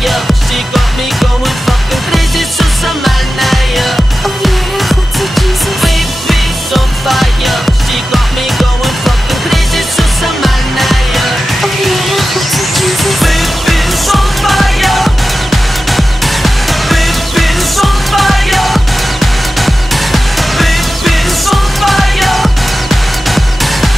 Yeah.